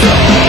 soul